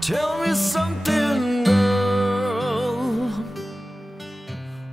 Tell me something, girl.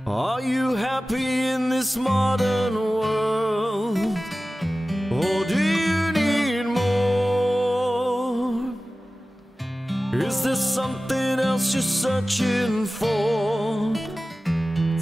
Are you happy in this modern world? Or do you need more? Is there something else you're searching for?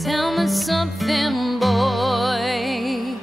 Tell me something, boy.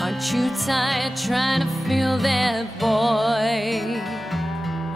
Aren't you tired trying to feel that boy?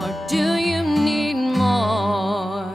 Or do you need more?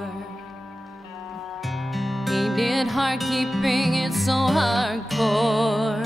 Ain't it hard keeping it so hardcore?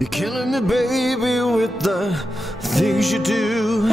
You're killing me, baby, with the things you do.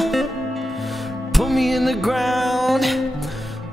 Put me in the ground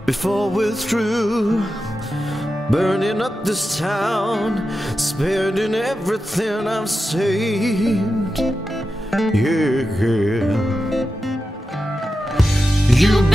before we're through. Burning up this town, spending everything I've saved. Yeah. You've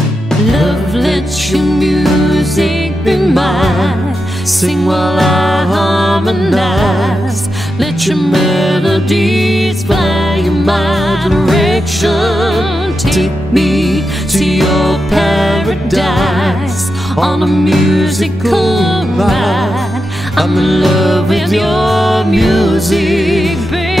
let your music be mine. Sing while I harmonize. Let your melodies fly in my direction. Take me to your paradise on a musical ride. I'm in love with your music, baby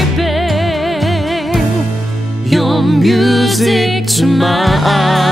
your music to my eyes.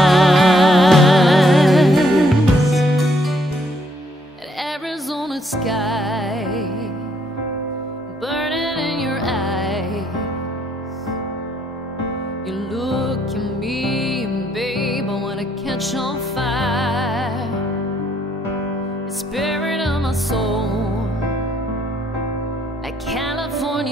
Sky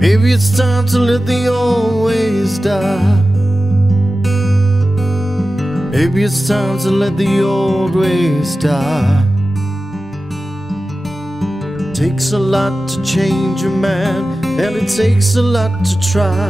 Maybe it's time to let the old ways die. Maybe it's time to let the old ways die. Takes a lot to change a man, and it takes a lot to try.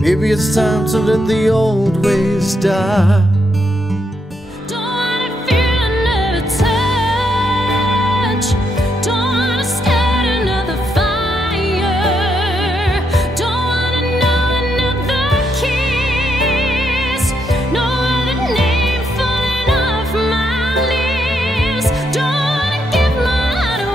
Maybe it's time to let the old ways die.